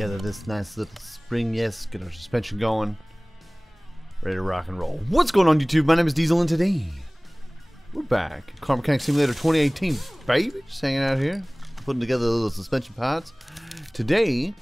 together this nice little spring. Yes, get our suspension going. Ready to rock and roll. What's going on YouTube? My name is Diesel and today we're back. Car Mechanic Simulator 2018, baby. Just hanging out here, putting together the little suspension pods. Today,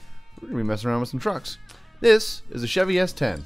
we're to be messing around with some trucks. This is a Chevy S10.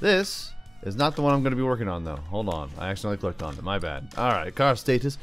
This is not the one I'm to be working on though. Hold on. I accidentally clicked on it. My bad. Alright, car status.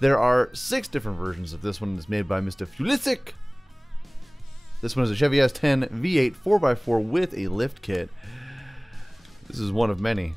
There are six different versions of this one. It's made by Mr. Fulisic. This one is a Chevy S10 V8 4x4 with a lift kit. This is one of many.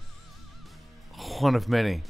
One of many.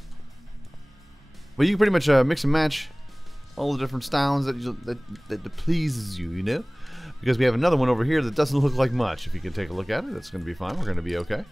But you can pretty much uh, mix and match all the different styles that, you, that, that pleases you, you know? Because we have another one over here that doesn't look like much. If you can take a look at it, that's going to be fine. We're going to be okay.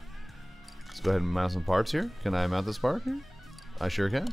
Let's go ahead and mount some parts here. Can I mount this part here? I sure can.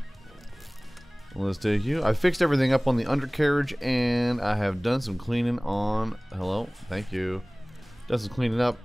Let's take you. I fixed everything up on the undercarriage and I have done some cleaning on... Hello? Thank you. Done some cleaning up.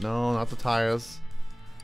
No, not the tires.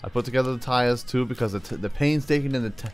I put together the tires too because the, the painstaking and the,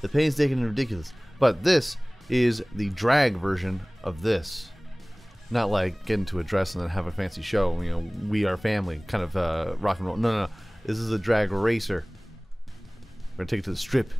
the painstaking and ridiculous. But this is the drag version of this. Not like getting into a dress and then have a fancy show. You know, we are family, kind of uh, rock and roll. No, no, no. This is a drag racer. We're gonna take it to the strip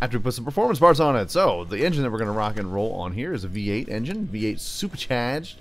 after we put some performance parts on it. So the engine that we're going to rock and roll on here is a V8 engine, V8 supercharged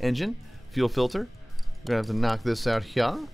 engine, fuel filter. We're going to have to knock this out here. And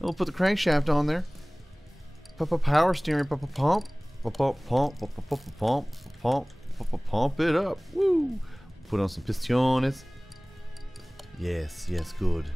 we'll put the crankshaft on there. Pump up power steering, pump up pump, pump up pump, pump pump, pump pump, pump pump it up. Woo! Put on some pistones. Yes, yes, good.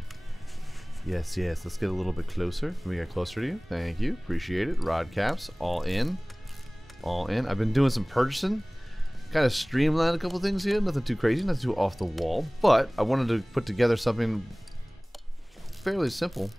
Yes, yes. Let's get a little bit closer. Can we get closer to you. Thank you. Appreciate it. Rod caps all in all in. I've been doing some purchasing. Kind of streamlined a couple things here. Nothing too crazy, nothing too off the wall. But I wanted to put together something fairly simple,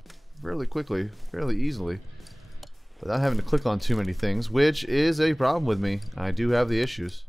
fairly quickly, fairly easily. Without having to click on too many things, which is a problem with me. I do have the issues.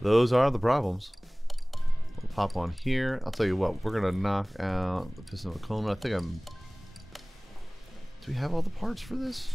Those are the problems. We'll pop on here. I'll tell you what, we're going to knock out the piston of the cone. I think I'm... Do we have all the parts for this?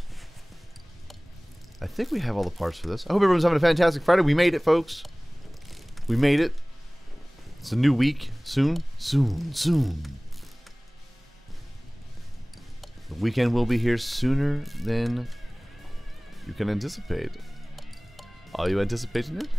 I think we have all the parts for this. I hope everyone's having a fantastic Friday. We made it, folks. We made it. It's a new week. Soon. Soon. Soon. The weekend will be here sooner than you can anticipate. Are you anticipating it?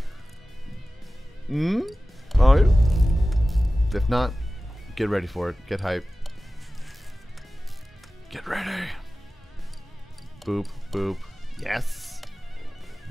Hmm? Are you? If not, get ready for it. Get hype. Get ready. Boop, boop. Yes.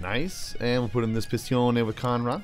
Nice. And we'll put in this Pistone with conrod.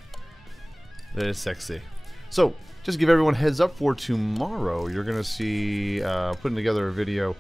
That is sexy. So, just give everyone heads up for tomorrow. You're going to see, uh, putting together a video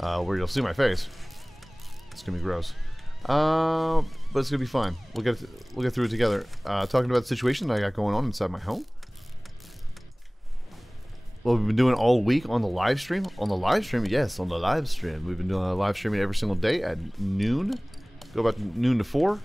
uh, where you'll see my face. It's going to be gross. Uh, but it's going to be fine. We'll get, we'll get through it together. Uh, talking about the situation I got going on inside my home. Well, we've been doing all week on the live stream. On the live stream, yes, on the live stream. We've been doing a live streaming every single day at noon. Go about noon to 4.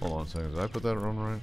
Hold on a second. Did I put that on right?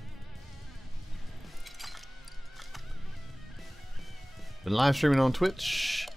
Been live streaming on Twitch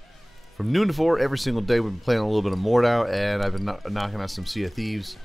from noon to 4 every single day. We've been playing a little bit of Mordhau, and I've been knocking out some Sea of Thieves,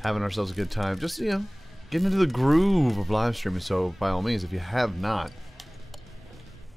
having ourselves a good time. Just, you know, getting into the groove of live streaming. So, by all means, if you have not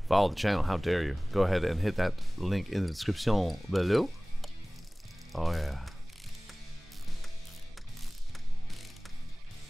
follow the channel, how dare you? Go ahead and hit that link in the description below. Oh, yeah.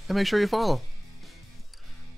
And make sure you follow.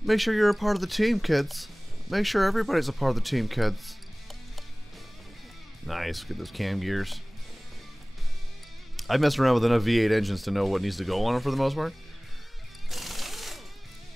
Make sure you're a part of the team, kids. Make sure everybody's a part of the team, kids. Nice. Get those cam gears. I've messed around with enough V8 engines to know what needs to go on them for the most part.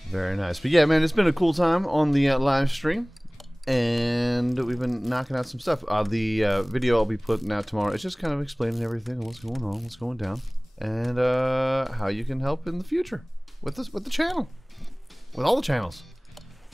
Very nice. But yeah, man, it's been a cool time on the uh, live stream. And we've been knocking out some stuff. Uh, the uh, video I'll be putting out tomorrow It's just kind of explaining everything, and what's going on, what's going down, and uh, how you can help in the future with this with the channel, with all the channels,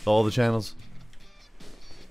all the channels.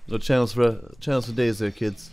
No channels for channels for days there, kids.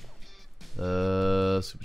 Uh, super.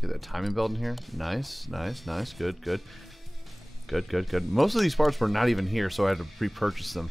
Get that timing belt in here. Nice, nice, nice. Good, good, good, good, good. Most of these parts were not even here, so I had to pre-purchase them.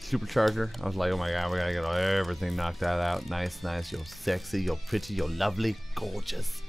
Supercharger. I was like, oh my god, we gotta get everything knocked that out. Nice, nice. You're sexy. You're pretty. You're lovely. Gorgeous.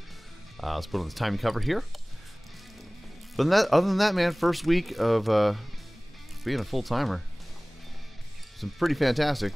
Uh, let's put on this timing cover here. But that, other than that, man, first week of uh, being a full timer, some pretty fantastic.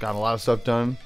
got a lot of stuff done.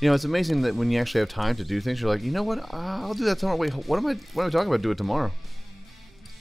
You know, it's amazing that when you actually have time to do things, you're like, you know what? I'll do that tomorrow. Wait, what am I? What am I talking about? Do it tomorrow.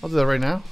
I'll do that right now.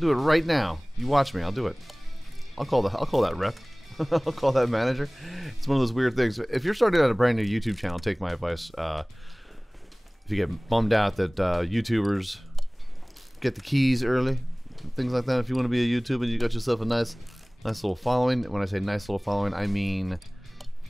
Do it right now. You watch me. I'll do it. I'll call the. I'll call that rep. I'll call that manager. It's one of those weird things. If you're starting out a brand new YouTube channel, take my advice. Uh, if you get bummed out that uh, YouTubers get the keys early, things like that. If you want to be a YouTuber, you got yourself a nice, nice little following. When I say nice little following, I mean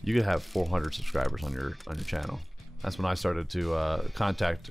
you could have 400 subscribers on your on your channel. That's when I started to uh, contact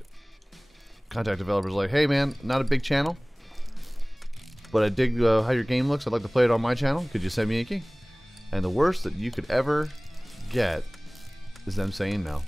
contact developers like, hey man, not a big channel, but I dig uh, how your game looks. I'd like to play it on my channel. Could you send me a key? And the worst that you could ever get is them saying no.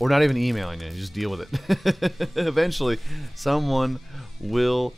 Or not even emailing you. you just deal with it. Eventually, someone will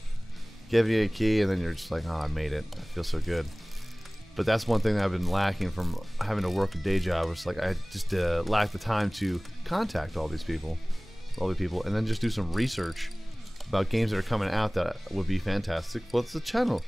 give you a key, and then you're just like, oh, I made it. I feel so good. But that's one thing that I've been lacking from having to work a day job. It's like I just uh, lack the time to contact all these people, all the people, and then just do some research about games that are coming out that would be fantastic. It's the channel.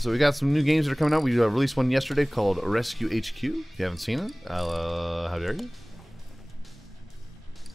So we got some new games that are coming out. We uh, released one yesterday called Rescue HQ. If you haven't seen it, uh, how dare you?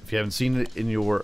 If you haven't seen it in your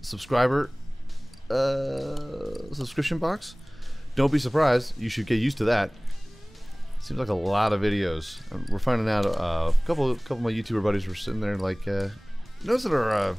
subscriber uh, subscription box, don't be surprised. You should get used to that. Seems like a lot of videos. We're finding out uh, a couple, couple of my YouTuber buddies were sitting there like, uh, notice that our, uh,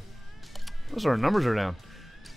notice our numbers are down.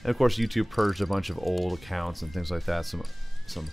And of course, YouTube purged a bunch of old accounts and things like that. Some, some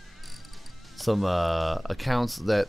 some uh, accounts that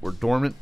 were dormant.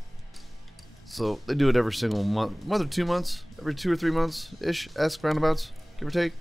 So they do it every single month, month or two months, every two or three months ish, ask roundabouts, give or take.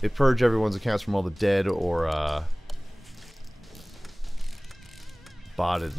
They purge everyone's accounts from all the dead or uh, botted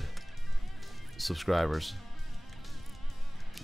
subscribers.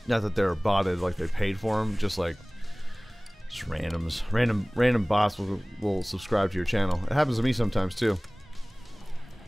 Not that they're botted like they paid for them, just like just randoms, random random bots will will subscribe to your channel. It happens to me sometimes too.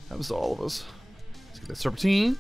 Happens to all of us. Let's get that serpentine.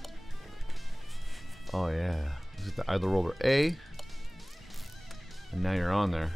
Oh yeah. Let's get the idler roller A. And now you're on there.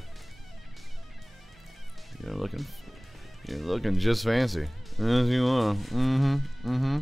You're looking you're looking just fancy. As you are. Mm-hmm. Mm-hmm.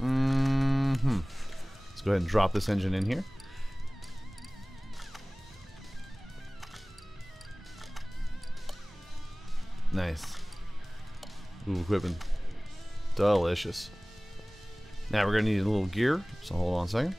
Mm-hmm. Let's go ahead and drop this engine in here. Nice. Ooh, equipment. Delicious. Now we're going to need a little gear, so hold on a second.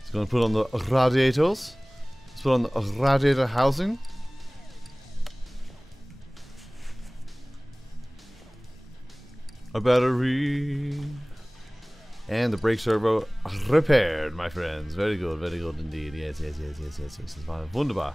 It's going to put on the radiators. Let's put on the radiator housing. A battery. And the brake servo repaired, my friends. Very good, very good indeed. Yes, yes, yes, yes, yes, yes. Wunderbar.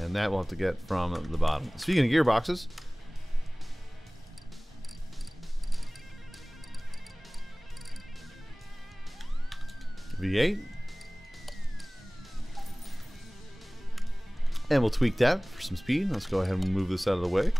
And that we'll have to get from the bottom. Speaking of gearboxes, V8. And we'll tweak that for some speed. Let's go ahead and move this out of the way.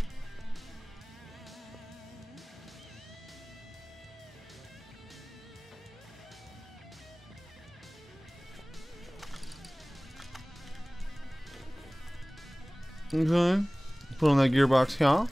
Okay. Put on that gearbox here.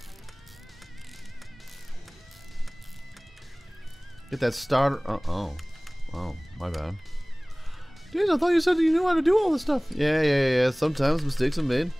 Get that starter. Uh oh. Oh, my bad. Jeez, I thought you said you knew how to do all this stuff. Yeah, yeah, yeah. Sometimes mistakes are made.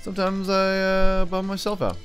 Sometimes I uh, bum myself out.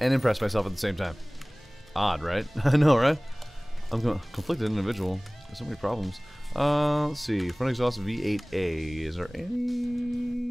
And impress myself at the same time. Odd, right? I know, right? I'm a conflicted individual. There's so many problems. Uh, let's see. Front exhaust V8A. Is there any...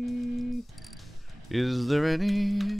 Is there any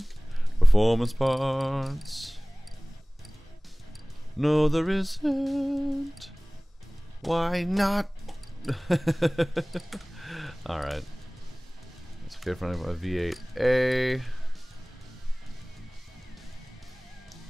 performance parts? No, there isn't. Why not? Alright. Let's get of a V8A.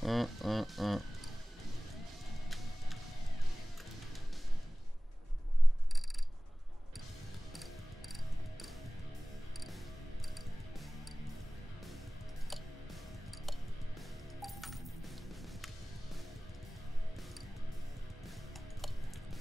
Uh, uh, uh.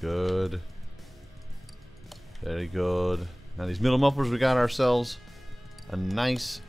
Good. Very good. Now these middle mufflers, we got ourselves a nice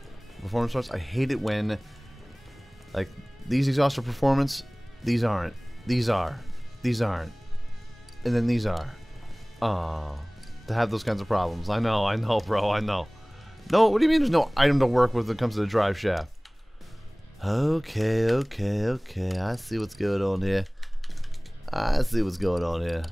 performance parts. I hate it when, like, these exhaust are performance, these aren't. These are. These aren't. And then these are. Ah, to have those kinds of problems. I know, I know, bro, I know. No, what do you mean there's no item to work with when it comes to the drive shaft? Okay, okay, okay. I see what's going on here. I see what's going on here.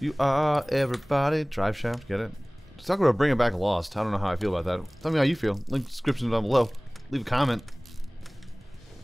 You are everybody. Drive shaft, get it? Just talk about bringing back Lost. I don't know how I feel about that. Tell me how you feel. Link description down below. Leave a comment.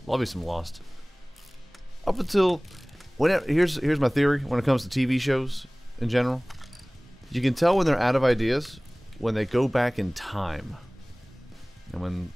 Love you some Lost. Up until whenever here's here's my theory when it comes to TV shows in general. You can tell when they're out of ideas when they go back in time. And when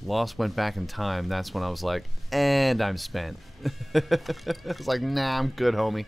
Lost went back in time, that's when I was like, and I'm spent. it's like, nah, I'm good, homie.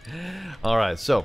All right, so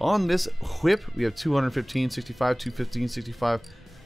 on this whip, we have 215, 65, 215, 65.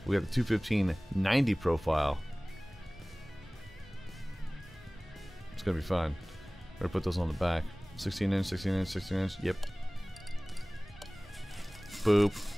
We have the 215 90 profile. It's to be fun. Better put those on the back. 16 inch, 16 inch, 16 inch. Yep. Boop.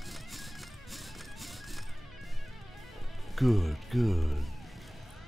Good, good.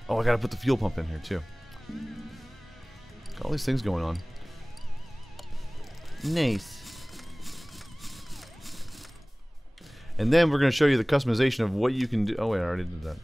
Oh, I gotta put the fuel pump in here too. Got all these things going on. Nice. And then we're going to show you the customization of what you can do. Oh, wait, I already did that.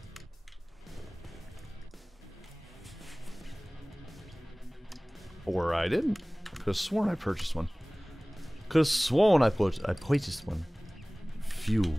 Or I didn't. Could have sworn I purchased one. Could have sworn I put I purchased one. Fuel.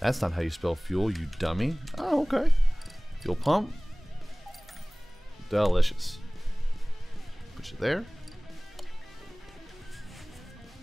That's not how you spell fuel, you dummy. Oh, okay. Fuel pump. Delicious. Put you there.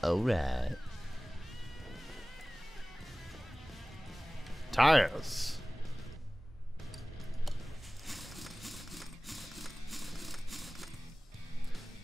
Alright. Tires.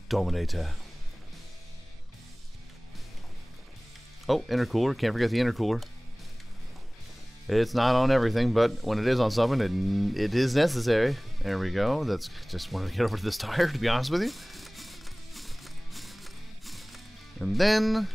Dominator. Oh, intercooler. Can't forget the intercooler. It's not on everything, but when it is on something, it, it is necessary. There we go. That's just wanted to get over to this tire, to be honest with you. And then...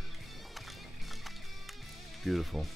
Beautiful.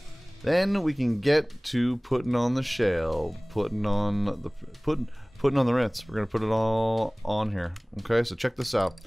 Then we can get to putting on the shell, putting on the putting putting on the Ritz. We're gonna put it all on here. Okay, so check this out.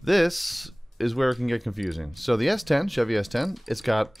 This is where it can get confusing. So the S10, Chevy S10, it's got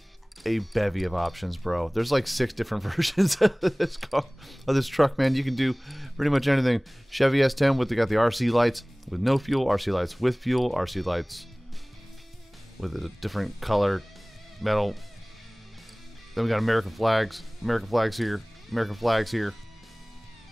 a bevy of options, bro. There's like six different versions of this car, of this truck, man. You can do pretty much anything. Chevy S10 with they got the RC lights with no fuel, RC lights with fuel, RC lights with a different color, metal. Then we got American flags, American flags here, American flags here.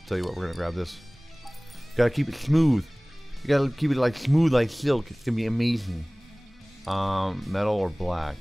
Tell you what, we're gonna grab this. Gotta keep it smooth. You gotta keep it like smooth like silk. It's gonna be amazing. Um, metal or black?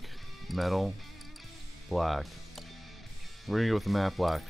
Metal, black. We're gonna go with the matte black.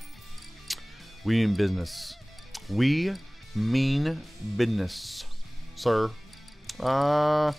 We mean business. We mean business, sir. Uh,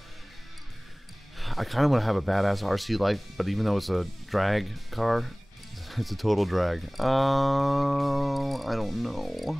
I kind of want to have a badass RC light, but even though it's a drag car, it's a total drag. Uh, I don't know.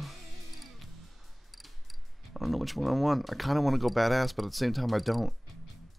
I don't know which one I want. I kind of want to go badass, but at the same time, I don't.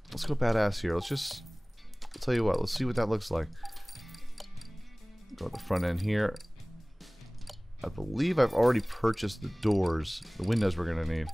Let's go badass here. Let's just. I'll tell you what. Let's see what that looks like. Go to the front end here. I believe I've already purchased the doors, the windows we're gonna need.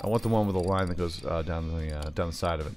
I want the one with the line that goes uh, down the uh, down the side of it.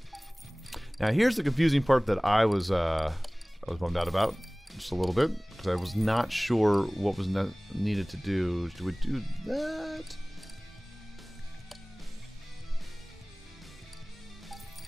Now here's the confusing part that I was uh, I was bummed out about just a little bit because I was not sure what was ne needed to do. Do we do that?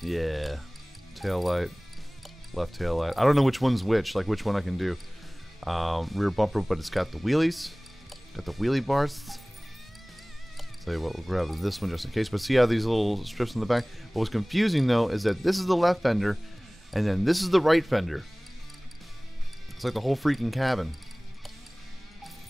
Yeah, tail light, left tail light. I don't know which one's which, like which one I can do. Um, rear bumper, but it's got the wheelies, got the wheelie bars. Tell you what, we'll grab this one just in case. But see how these little strips in the back? What was confusing though is that this is the left fender, and then this is the right fender. It's like the whole freaking cabin.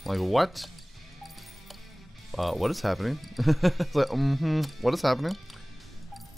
Like what? Uh, what is happening? it's like, mm-hmm, what is happening?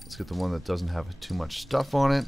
Let's get the one that doesn't have too much stuff on it.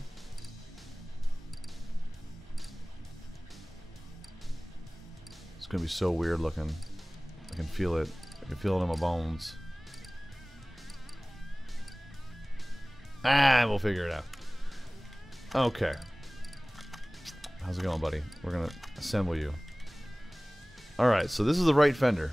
It's gonna be so weird looking. I can feel it. I can feel it in my bones. Ah, we'll figure it out. Okay. How's it going, buddy? We're gonna assemble you. Alright, so this is the right fender.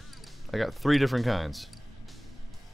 I got three different kinds.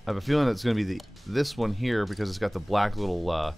I have a feeling it's to be the this one here because it's got the black little uh,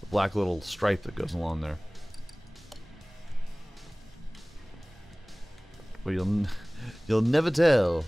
the black little stripe that goes along there. But you'll you'll never tell.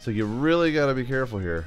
So you really got to be careful here.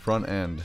Front end.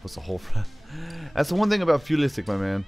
What's the whole front? That's the one thing about Fuelistic, my man.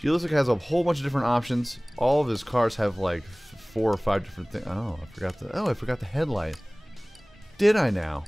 Fuelistic has a whole bunch of different options. All of his cars have like four or five different things. Oh, I forgot the. Oh, I forgot the headlight. Did I now?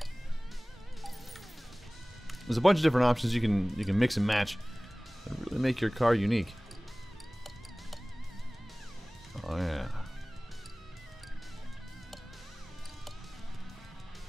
There's a bunch of different options you can you can mix and match and really make your car unique. Oh yeah.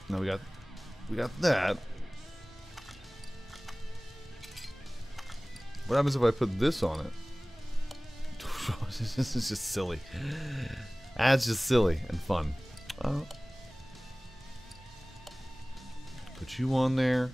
Now we got we got that. What happens if I put this on it? this is just silly. That's just silly and fun. Oh. Put you on there.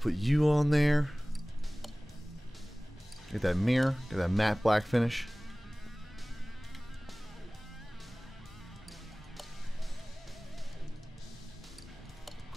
Put you on there. Get that mirror. Get that matte black finish.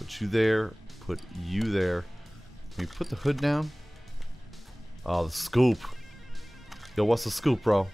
Put you there. Put you there. Can we put the hood down? Oh, the scoop. Yo, what's the scoop, bro?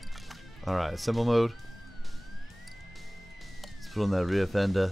Alright, assemble mode. Let's put on that rear fender.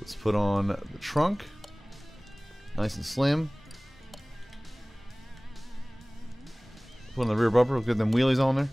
Let's put on the trunk. Nice and slim. Put on the rear bumper. Get them wheelies on there.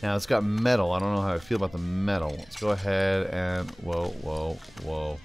Now, it's got metal. I don't know how I feel about the metal. Let's go ahead and... Whoa, whoa, whoa.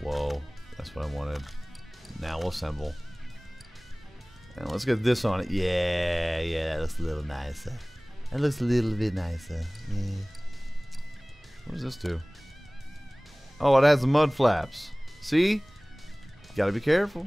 Whoa. That's what I wanted. Now we'll assemble. And let's get this on it. Yeah, yeah, that looks a little nicer. That looks a little bit nicer. Yeah. What does this do? Oh, it has the mud flaps. See? You gotta be careful.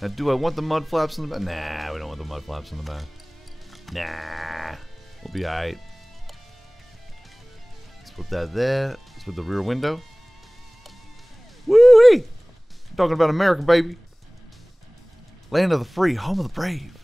Now, do I want the mud flaps in the back? Nah, we don't want the mud flaps in the back. Nah. We'll be alright. Let's put that there. Let's put the rear window. Talking about America, baby. Land of the free, home of the brave.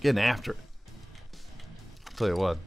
Getting after it. tell you what.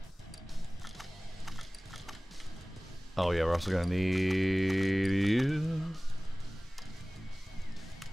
Oh yeah, we're also gonna need you.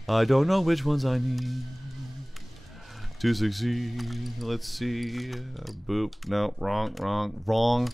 I don't know which ones I need to succeed. Let's see. Boop. No, wrong, wrong, wrong,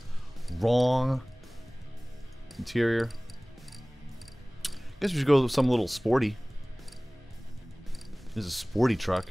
wrong. Interior. Guess we should go with some little sporty. This is a sporty truck.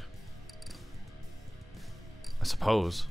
I suppose.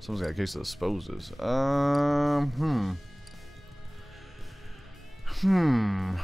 Someone's got a case of the supposes. Um, hmm. Hmm.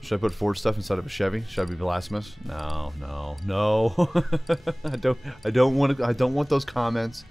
Should I put Ford stuff inside of a Chevy? Should I be blasphemous? No, no, no. I don't. I don't want to. I don't want those comments.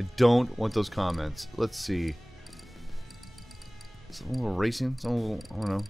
I don't want those comments. Let's see. Some little racing. Some little. I don't know.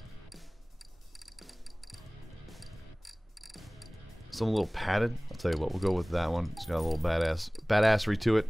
Some little padded. I'll tell you what. We'll go with that one. It's got a little badass badassery to it.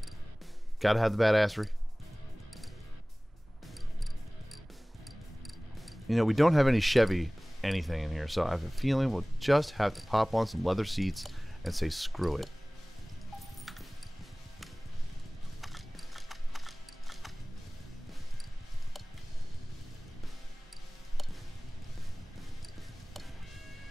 Gotta have the badassery. You know, we don't have any Chevy anything in here, so I have a feeling we'll just have to pop on some leather seats and say screw it.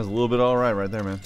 Was a little bit alright right there, man.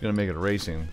Gonna make it racing.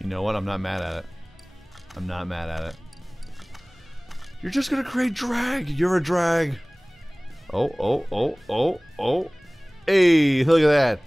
You know what? I'm not mad at it. I'm not mad at it. You're just gonna create drag. You're a drag. Oh, oh, oh, oh, oh. Hey, look at that.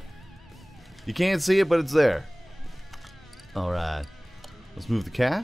You can't see it, but it's there. Alright. Let's move the cat.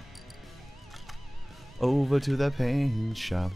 Over to the paint shop.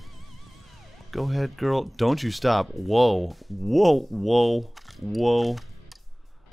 Go ahead, girl. Don't you stop. Whoa. Whoa, whoa, whoa.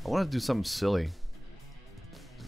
I want to do something silly.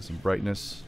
Some brightness.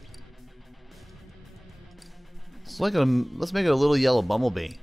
Let's like a, let's make it a little yellow bumblebee.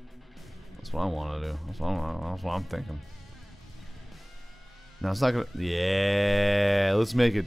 That's what I want to do. That's what, I'm, that's what I'm thinking. No, it's not gonna. Yeah, let's make it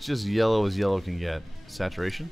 just yellow as yellow can get. Saturation.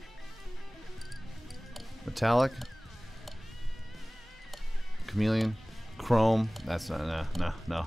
Metallic. Chameleon. Chrome. That's not. No, no, no.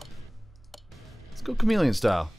Let's go chameleon style.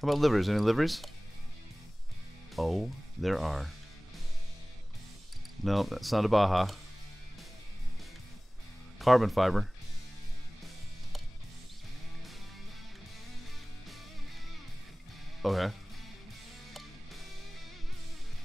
How about liveries? Any liveries? Oh, there are. No, that's not a Baja. Carbon fiber. Okay.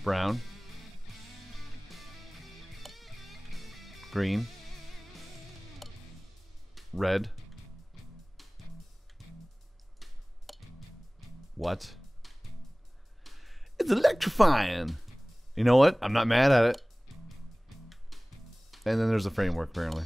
Brown. Green. Red. What? It's electrifying. You know what? I'm not mad at it. And then there's the framework, apparently.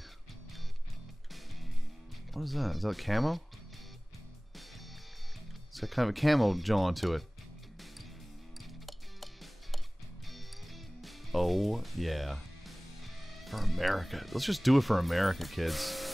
What is that? Is that camo? It's got kind of a camo jaw to it. Oh, yeah. For America. Let's just do it for America, kids.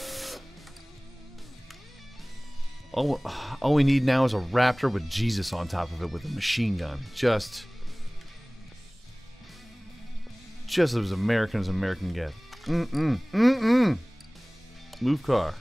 All, all we need now is a Raptor with Jesus on top of it with a machine gun. Just... Just as American as American get. Mm-mm. Mm-mm. Move car.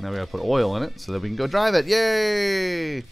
Now we gotta put oil in it so that we can go drive it. Yay!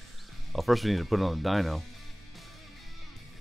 Well, first we need to put it on the dyno.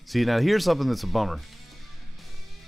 See, now here's something that's a bummer.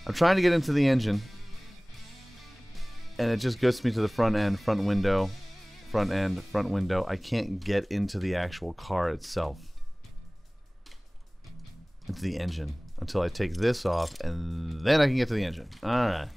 I'm trying to get into the engine. And it just gets me to the front end, front window, front end, front window. I can't get into the actual car itself. Into the engine. Until I take this off, and then I can get to the engine. Alright.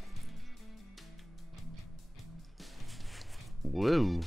Whoa.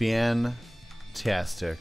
Fantastic.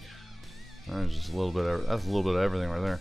That's just a little bit of that's a little bit of everything right there.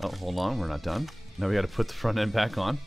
Oh, hold on, we're not done. Now we got to put the front end back on.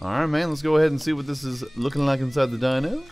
Alright, man, let's go ahead and see what this is looking like inside the dyno.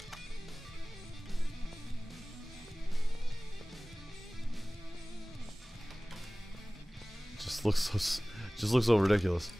Just looks so, just looks so ridiculous.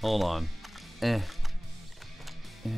Hold on. Eh. Eh.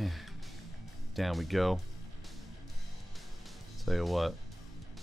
Down we go. Tell you what.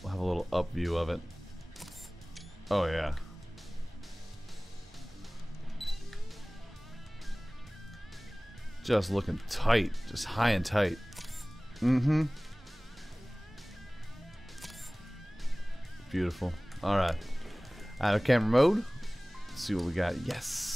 We'll have a little up view of it. Oh, yeah. Just looking tight. Just high and tight. Mm-hmm. Beautiful. Alright. Out of camera mode. Let's see what we got. Yes.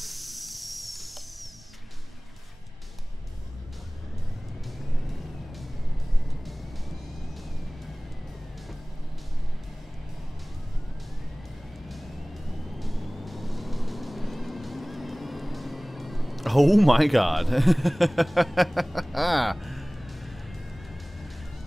Oh my god.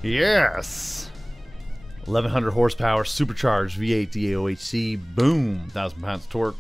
yes. 1100 horsepower, supercharged V8 DAOHC. Boom. 1000 pounds of torque.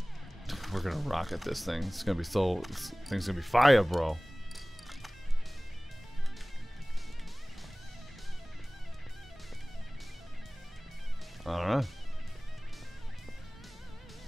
We're gonna rocket this thing. It's gonna be so. This thing's gonna be fire, bro. Alright.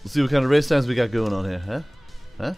Let's see what kind of race times we got going on here, huh? Huh?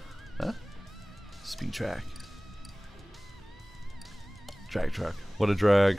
Speed track. Drag truck. What a drag.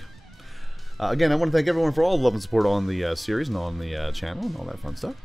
Uh, again, I want to thank everyone for all the love and support on the uh, series and on the uh, channel and all that fun stuff.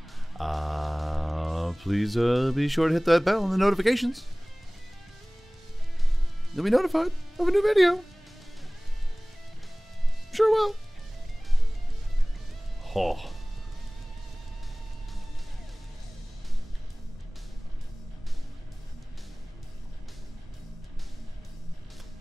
Uh, please uh, be sure to hit that bell and the notifications. You'll be notified of a new video. Sure will. Oh.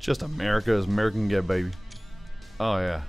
Just America as American get, baby. Oh, yeah.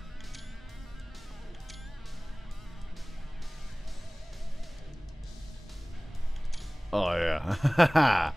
Oh, yeah.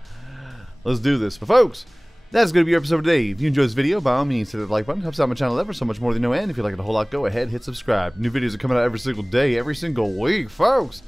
Let's do this. But, folks, that's going to be your episode of today. If you enjoyed this video, by all means, hit the like button. Helps out my channel ever so much more than you know. And if you like it a whole lot, go ahead, hit subscribe. New videos are coming out every single day, every single week, folks.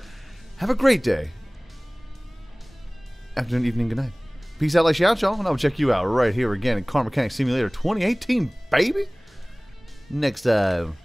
Have a great day. Afternoon, evening, good night. Peace out, like shout, y'all, and I'll check you out right here again in Car Mechanic Simulator 2018, baby. Next time.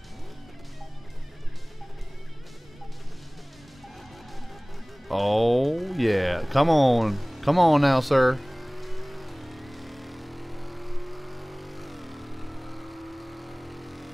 Oh, yeah. Come on. Come on now, sir.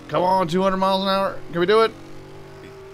Come on, 200 miles an hour. Can we do it?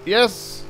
Yes.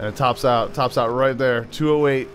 And it tops out. Tops out right there. 208.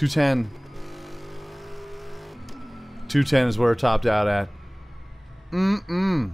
210. 210 is where it topped out at. Mm-mm.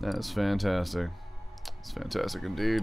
That's fantastic. It's fantastic indeed.